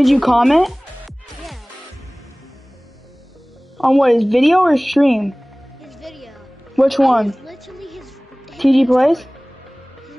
Did you comment Yeah, on what his video or stream? his video. Which I one? literally his, his TG plays. His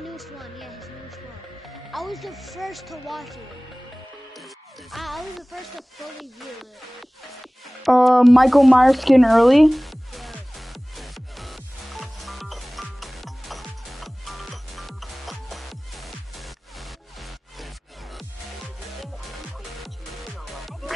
newest one, yeah, his newest one. I was the first to watch it. I, I was the first to fully view it. Uh, Michael Myers skin early.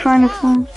Trying to find.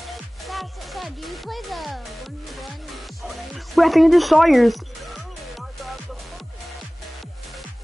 Wait, I think I just saw yours.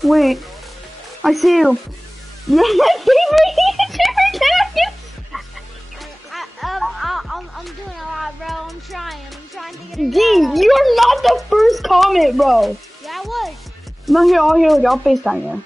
Wait, I see you. You're my favorite YouTuber. I, I, I, I'm, doing a lot, bro. I'm trying. I'm trying to get it. D, you're not the first comment, bro. Yeah, I was. No, here, I'll here, look, I'll FaceTime you.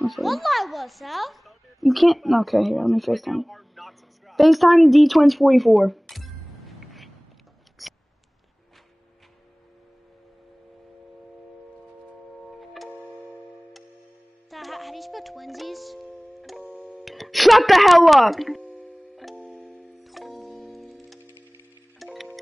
You. What I was, Sal? You can't. Okay, here, let me FaceTime. FaceTime D Twins 44. How, how do you spell twinsies? Shut the hell up!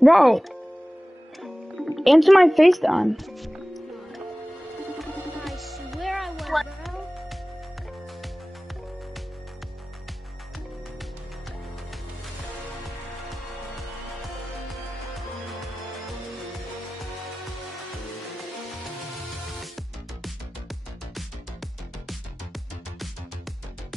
Bro. Answer my FaceTime. I swear I was,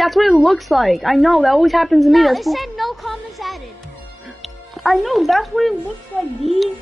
that's what it looks like. I know, that always happens to me. That's it what, said no comments added. I know, that's what it looks like, D.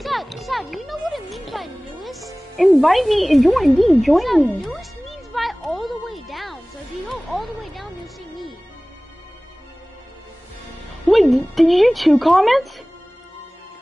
Sal, do you know what it means by newest? Invite me and join, D, join Sal, me. newest means by all the way down. So if you go all the way down, you'll see me. Wait, did you do two comments?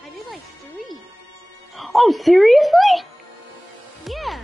I did like three. Oh, seriously? Yeah.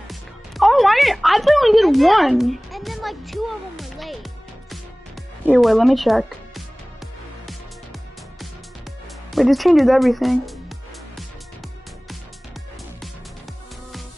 Oh, I I only did one. And then like two of them. Here, wait, let me check. Wait, this changes everything.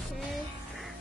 Okay.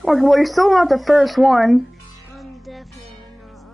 Okay, well, you're still not the first one. I'm definitely not.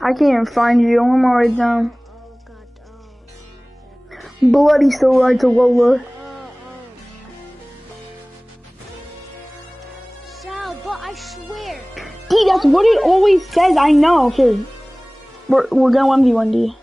Oh, I can't even find you. I'm already down. oh, god. Oh. Bloody still lied to Lola. Sal, but I swear. D, that's what it always says. I know. Here, we're we're gonna one v one D.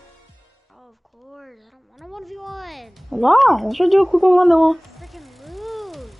Oh, of course. I don't want a 1v1. Wow, let's just do a quick one one though. Freaking lose.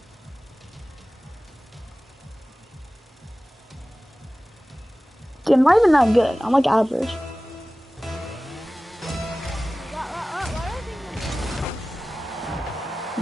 I'm not even that good. I'm like average.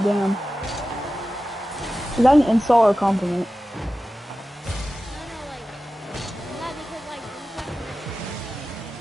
Damn. Is that an insult or compliment?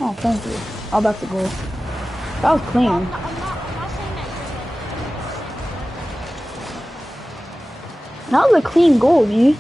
Oh, thank you. Oh, that's a goal. That was clean. I'm not, I'm not, I'm not that That was a clean goal, D.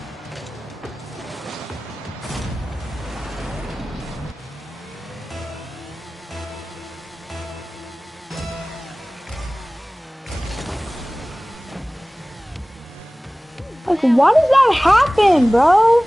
Like, why does that happen, bro?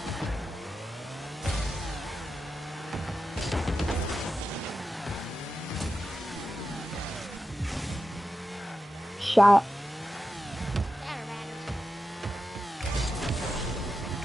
Shot.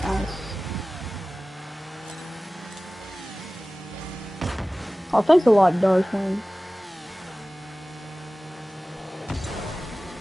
Nice. Oh, thanks a lot, Darkwing.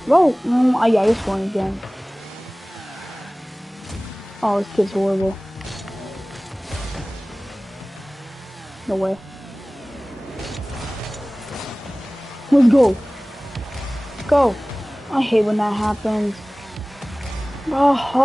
Whoa! Mm, oh, yeah, you're scoring again. Oh, this kid's horrible. No way. Let's go. Go. I hate when that happens. Oh,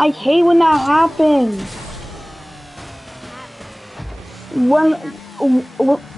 I hate when that happens. When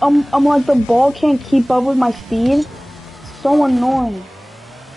um, I'm like the ball can't keep up with my speed. So annoying.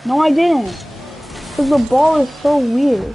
No, I didn't. Cause the ball is so weird.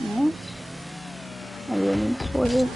Nice. I really need to score here.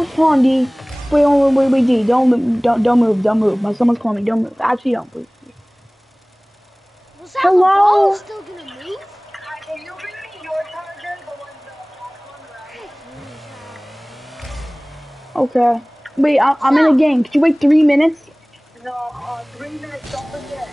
Fondy. Wait, wait, wait, wait, D. Don't, don't, don't move, don't move. My someone's calling me. Don't move. Actually, don't, move. Hello? Still gonna move? Can you bring me your charger, the one, the Okay. Wait, I, am in a game. Could you wait three minutes? No, uh, three minutes. Don't forget.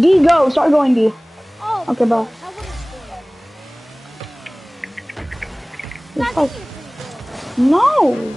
D, go. Start going, D. Oh. Okay, bye. No.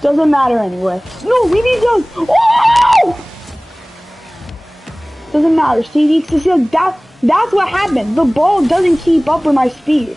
Doesn't matter anyway. No, we need to. Oh! Doesn't matter. See, that that's what happened. The ball doesn't keep up with my speed.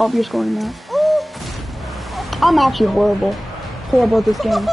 Oh, you're scoring now. I'm actually horrible. Horrible at this game.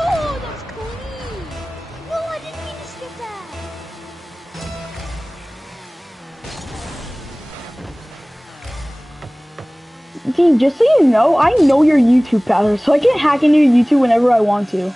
Just so you know, I know your YouTube password, so I can hack into your YouTube whenever I want to.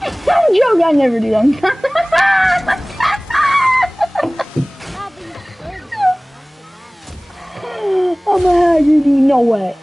I'm joking, I never do that. I'm a hacker, Dean, no way.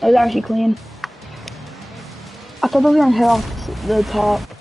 That was actually clean. I thought those were gonna hit off the top.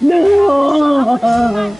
No!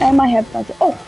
And my headphones. Oh!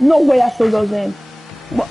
No way that still goes in. What?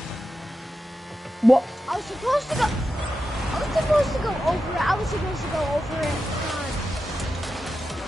What? I was supposed to go. I was supposed to go over it. I was supposed to go over it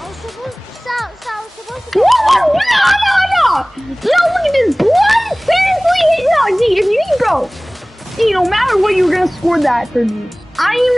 I was supposed to stop, stop, was supposed to go. No, no, no, no! No, look at this blood! Seriously? No, D, if you bro. D, no matter what, you were gonna score that for me. I don't even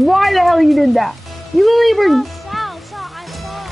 know why the hell you did that. You literally were. Oh, Sal, Sal, I thought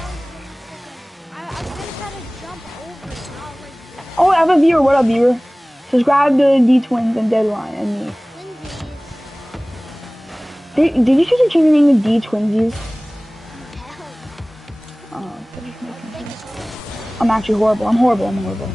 I was I, I gonna try to jump over. Oh, I have a viewer. What up, viewer? Subscribe to D Twins and Deadline and me. Did, did you choose to change the name to D Twinsies? I'm actually horrible. I'm horrible. I'm horrible.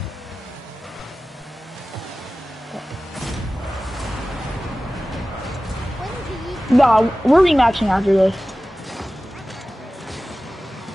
Nah, we're rematching after this.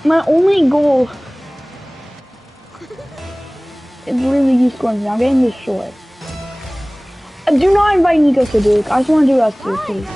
My only goal is literally you scoring. Now I'm getting this short. Uh, do not invite Nico to Duke. I just want to do us two, please.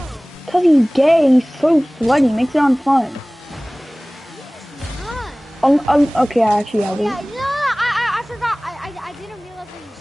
Cause he's gay he's so sweaty. Makes it unfun. Um, um, okay, actually, yeah. Yeah, no, I, I, I forgot. I, I, I didn't realize what you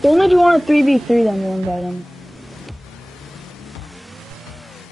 said. Only if you want a 3v3, then you'll invite him.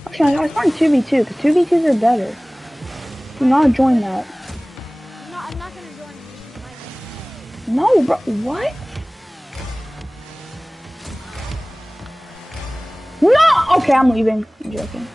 Actually, I, I find 2v2, because 2v2s are better. Do not join that. No, I'm not gonna join. No, bro, what? No! Okay, I'm leaving. I'm joking.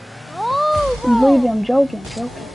I'm leaving, I'm joking, I'm joking.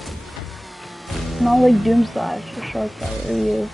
Not like Doom Slash or Shark Fight or you.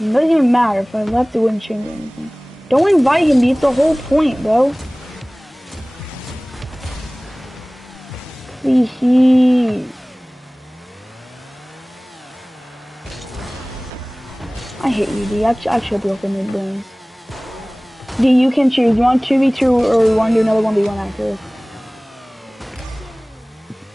It doesn't even matter if I left it wouldn't change anything. Don't invite him, it's the whole point, bro. Please. I hate you, D. I, I should be open mid brains. D, you can choose. You want 2v2 or you want to do another 1v1 after this?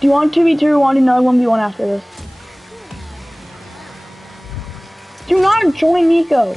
Do you want 2v2 or want to another 1v1 after this? Do not join Nico.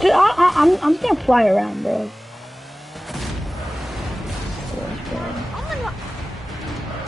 Dude, I I'm, I'm just gonna fly around, bro.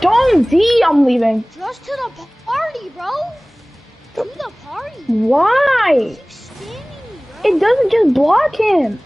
Don't D, I'm leaving. just to the party, bro. To the party. Why? It doesn't just block him.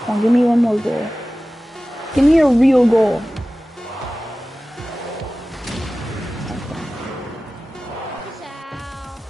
Come on, give me one more goal. Give me a real goal.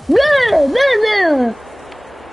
Blah, blah, blah.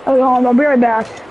Okay, hold on, I'll be right back.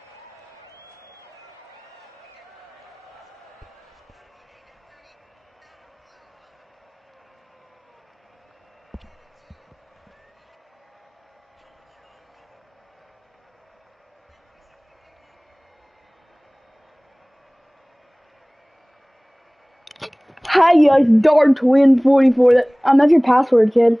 Hi guys, Dark Twin 44. That, um, that's your password, kid. Wait,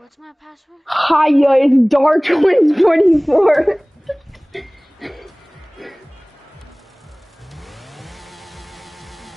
what's my password? Hi guys, Dark Twin 44.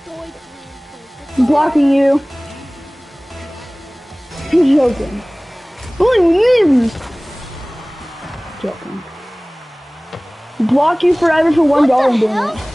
Doy twin. Blocking you. Joking. Bully you. Joking. Block you forever for one What dollar the hell?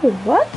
What?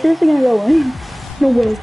Seriously gonna go in? No way.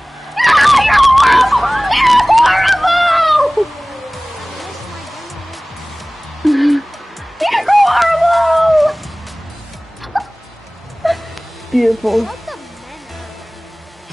Beautiful. Like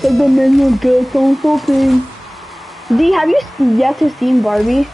the men will go so something. D, have you yet to seen Barbie?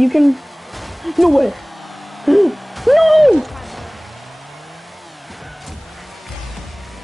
You can. No way. no!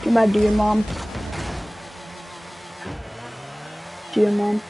Get mad dear mom. Your mom.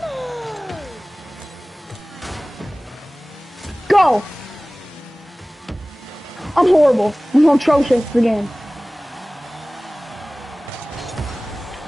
No. Go! I'm horrible. I'm atrocious again.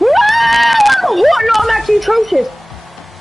No! I'm hor- no, I'm actually atrocious.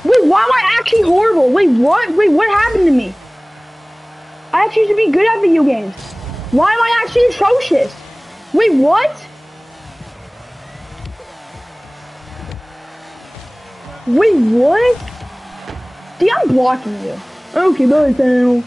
Wait, why am I actually horrible? Wait, what? Wait, what happened to me? I actually used to be good at video games. Why am I actually atrocious? Wait, what? Wait, what? D, I'm blocking you. Okay, bye, Daniel.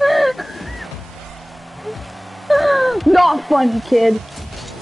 Not funny, kid.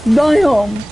Damn. Yeah,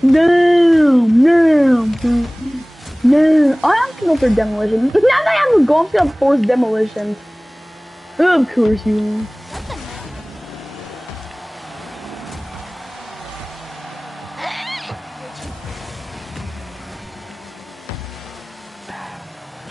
No, no, no. I have to go for demolition. Now that I have a I'm gonna force demolition. Of course you manner?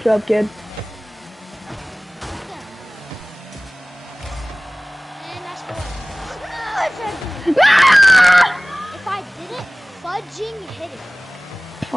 Shut up, kid.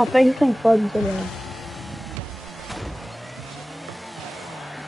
Oh, thank you for saying fuzz instead of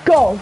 Go!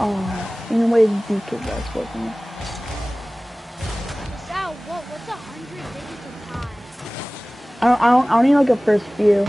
Oh, in a way, the kid that's working. What, what's a hundred digits of pi? I don't, I don't, I don't need like a first few.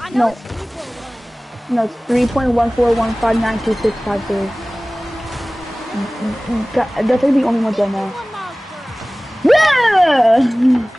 I know No. it's equal one. No, it's 3.141592653. Mm, mm, mm, that, that's like the only ones I know. One miles per hour. Yeah!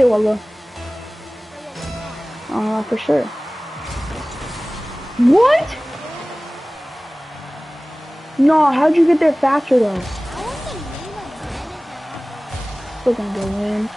Say? Or Uh, for sure. What? No, how'd you get there faster though? Still gonna go in.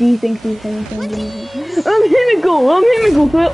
D thinks he's saying something. I'm Himical! I'm Himical! Phil.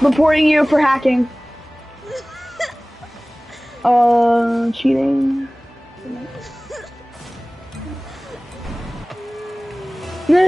Reporting you for hacking. Uh, cheating. Shut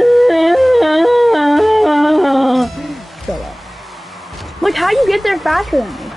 up. Like, how you get there faster than me?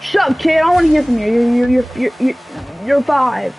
Shut up, kid. I don't want to hear from you. You're, you're, you're, you're, you're five.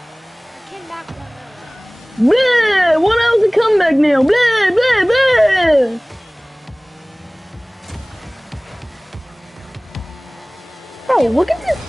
Blah! What else a comeback now? Blah, blah, blah! Oh, look at this.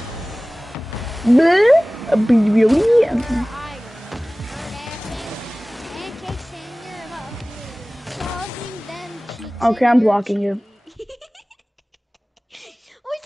Blah! A beauty. I pancakes in your mouth. Causing them cheeks. Okay, I'm blocking you. Wait,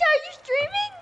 are you streaming?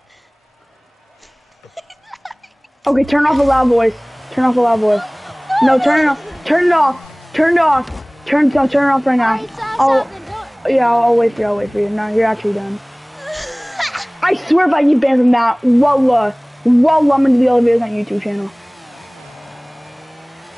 Okay, turn off the loud voice. Turn off the loud voice. No, turn it off. Turn it off. Turn it off. Turn, no, turn it off right now. Oh, oh don't. yeah, I'll, I'll wait for you. I'll wait for you. No, you're actually done. I swear if I get banned from that, wallah, wallah, I'm gonna do the other videos on YouTube channel.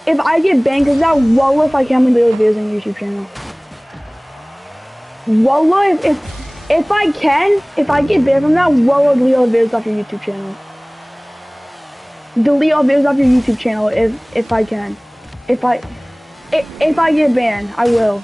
If I get banned because that, wallah, if I can, I'm gonna do the videos on YouTube channel. Wallah, if, if, if I can, if I get banned from that, wallah, delete all the videos off your YouTube channel. Delete all videos off your YouTube channel if, if I can. If I, if, I get banned, I will.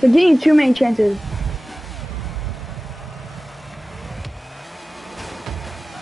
So give you too many chances.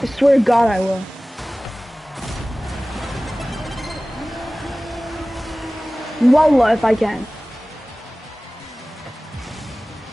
I swear to God I will. Wallah if I can.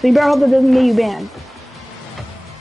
So you better hope that doesn't get you banned.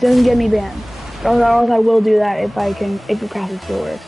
Doesn't get me banned. Or I will do that if I can, if the craft still works.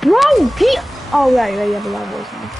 Bro, he, oh right, right, you have a lot of voice now.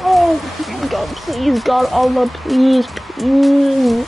Oh, God, please, God, Allah, please, please.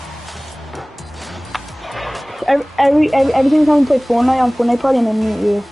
Every, every, every, every time I play Fortnite on Fortnite Party, I'm gonna mute you.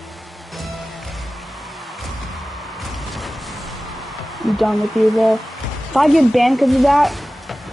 I'm done with you, bro. If I get banned because of that,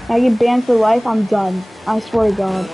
I get banned for life, I'm done. I swear to God,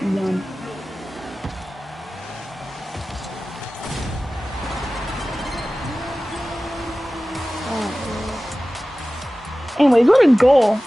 I'm done. Anyways, what a goal.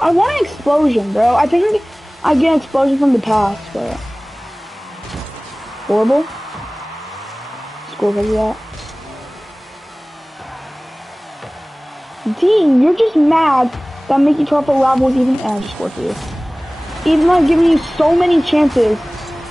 I want an explosion, bro. I think I get an explosion from the past, but horrible. Because of that. D, you're just mad that Mickey Truffle Lab was even. Eh, I just for you. Even though I've given you so many chances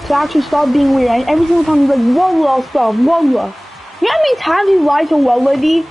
to actually stop being weird, and every single time you're like, Wallah stuff, Wallah. You know how many times you lied to Wallah, D?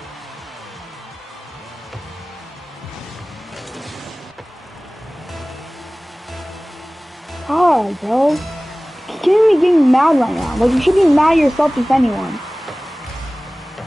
God, bro. You can't be getting mad right now. Like, you should be mad yourself if anyone.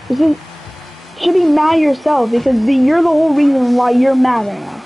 This is, should be mad yourself because the, you're the whole reason why you're mad right now.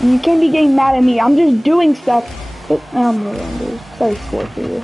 And you can't be getting mad at me. I'm just doing stuff. But, I'm really do. Sorry, score for you.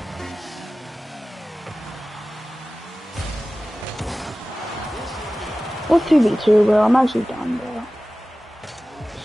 What's 2v2, bro? I'm actually done, bro.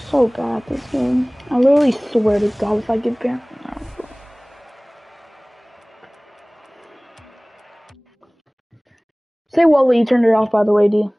So bad this game. I literally swear to God if I get banned. Say Wally, you turned it off by the way, D.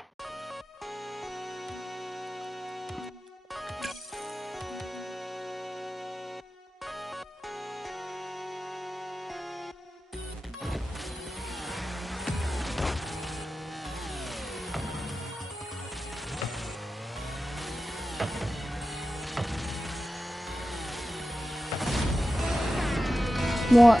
What?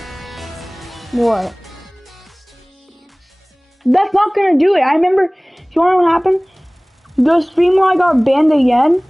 The stream where I got banned again,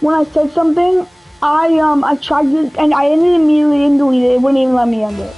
when I said something, I um I tried to and I ended immediately and deleted it. It wouldn't even let me end it.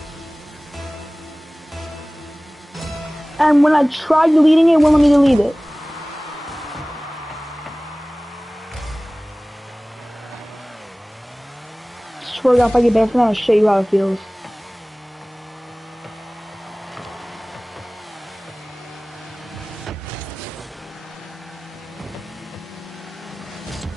And when I tried deleting it, it wouldn't let me delete it. Swear to God, if I get banned from that, I'll show you how it feels.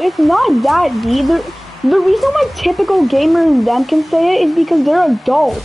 It's not that deep. The, the reason why typical gamers them can say it is because they're adults.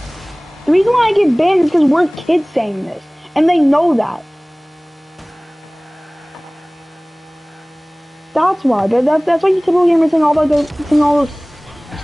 The reason why I get banned is because we're kids saying this. And they know that. That's why. That, that, that's why you typical gamers sing all those, sing all those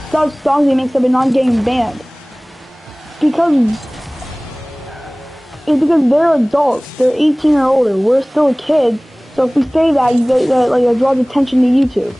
such songs they make up and not getting banned. Because it's because they're adults. They're 18 or older. We're still kids. So if we say that, you, that, that uh, like, it draws attention to YouTube.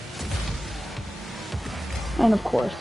And of course.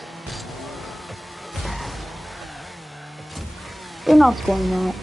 They're not scoring that.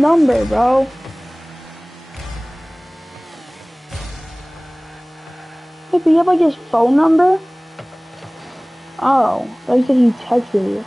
Number, bro? Hey, but you have like his phone number? Oh, I said he texted you.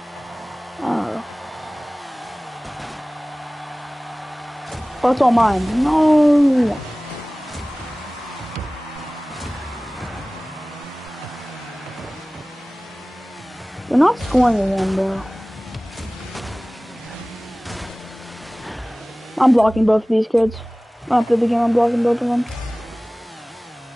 Oh. oh That's all mine. No. You're not scoring again, bro. I'm blocking both of these kids. After the game, I'm blocking both of them.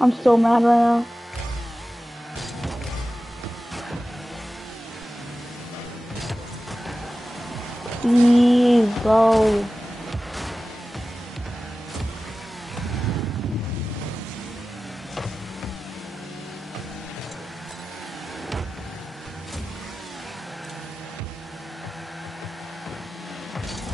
I'm so mad right now. Please, bro.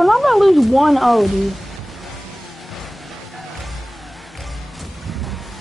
Oh, bro, I'm gonna lose 1-0, dude.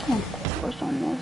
Can't on this.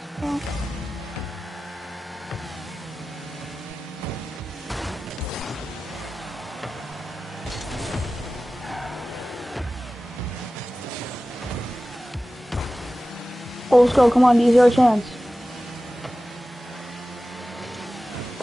Oh, let's go. Come on, these are our chance.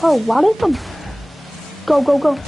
Bro, why does the... Go, go, go.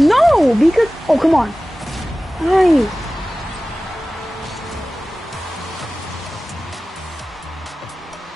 No, because... Oh, come on. Nice.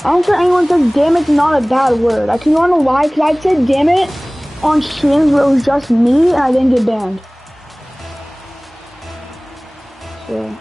I don't care anyone says damn it's not a bad word. I can you know why? Because I said damn it on streams where it was just me and I didn't get banned. So...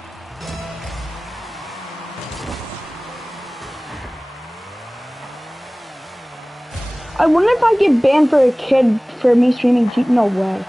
I wonder if I get banned for a kid for me streaming G- no way.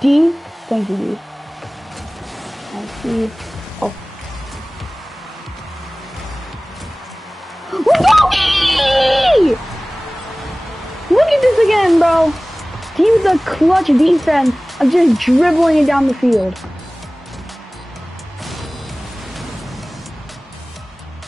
D? Thank you, D. I see. Oh. Look at this again, bro. D with a clutch defense of just dribbling it down the field.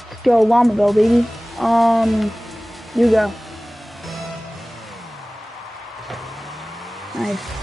Let's go, Lamaville, baby. Um, you go. Nice.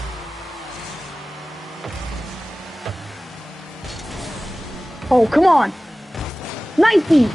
Oh, come on. Nicey.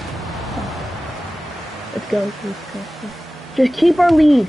Let's go, let's go. Just keep our lead.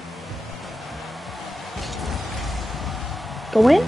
Go in.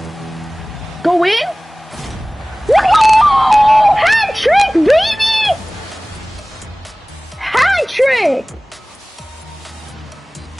Go in. Hat trick, baby! Hat trick!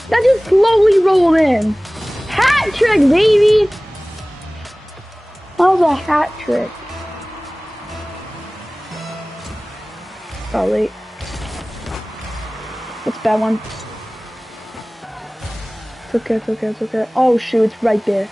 That just slowly rolled in. Hat trick, baby! That was a hat trick. Oh, late. That's a bad one. It's okay, it's okay, it's okay. Oh shoot, it's right there.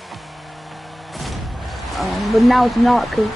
Um, but now it's not, cause...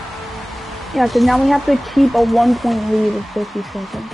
Yeah, so now we have to keep a one point lead with 50 seconds.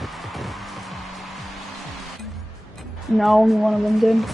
No, only one of them did.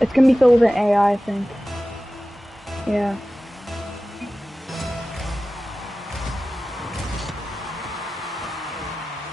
It's gonna be filled with an AI, I think. Yeah.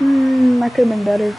Hmm, that could have been better.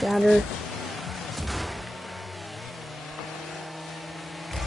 Shatter.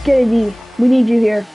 Get a D. We need you here.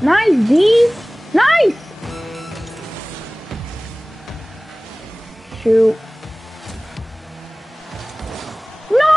Nice, D. Nice. Shoot. No,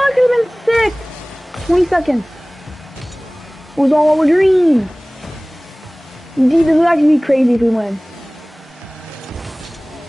I could have been sick. 20 seconds. Was all a dream. D, this would actually be crazy if we win.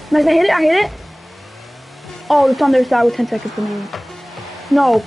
Nice, I hit it, I hit it. Oh, it's on their side with 10 seconds remaining. No.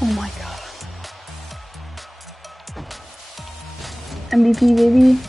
Oh my god. MVP, baby.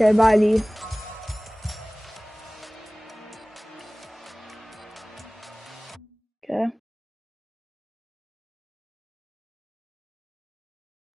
Okay, bye, Lee. Okay.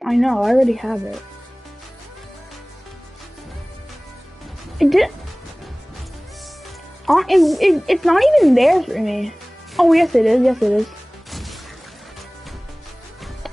I know, I already have it. It did. Uh, it, it, it's not even there for me. Oh, yes it is, yes it is.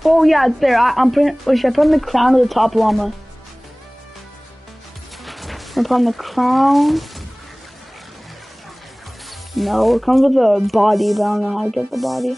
Oh yeah, it's there. I, I'm putting, oh, should I put on the crown of the top llama? Put on the crown. No, it comes with a body, but I don't know how to get the body.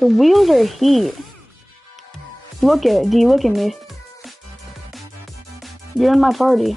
The wheels are heat. Look at do you look at me. You're in my party.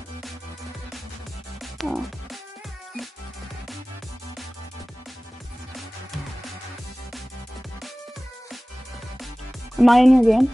Am I in your game?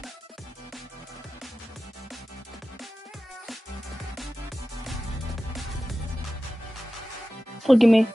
Look at me.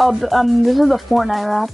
Oh, um, this is a Fortnite rap.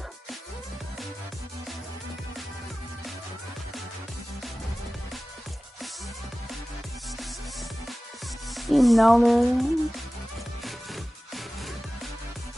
You know that.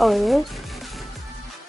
Oh, it is?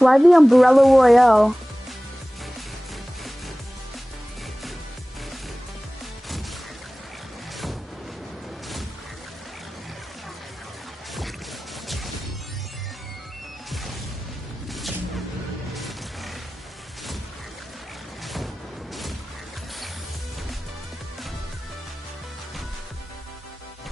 Why the Umbrella Royale?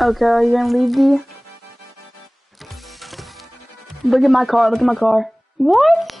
Okay, are you gonna leave the? Look at my car, look at my car. What?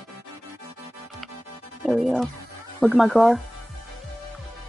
There we go. Look at my car.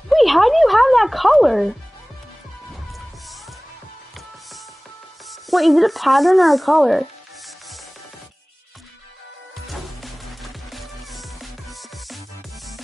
Wait, how do you have that color? Wait, is it a pattern or a color?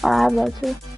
Oh, I have that too.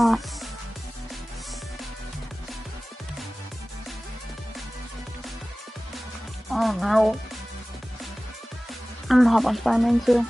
Oh. No. I'm gonna hop on Spider-Man too.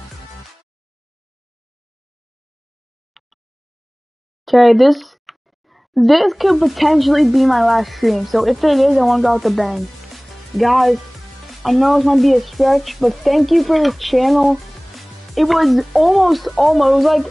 Okay, this this could potentially be my last stream. So if it is, I want to go out the bang. Guys, I know this might be a stretch, but thank you for this channel. It was almost, almost, like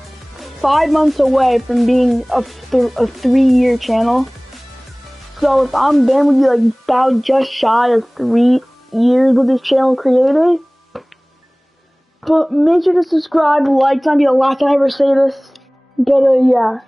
five months away from being a, th- a three-year channel. So if I'm done with you like about just shy of three years with this channel created. But make sure to subscribe, like, it's not be the last time I ever say this. But uh, yeah.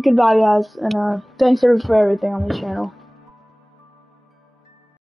Goodbye guys, and uh, thanks for everything on the channel.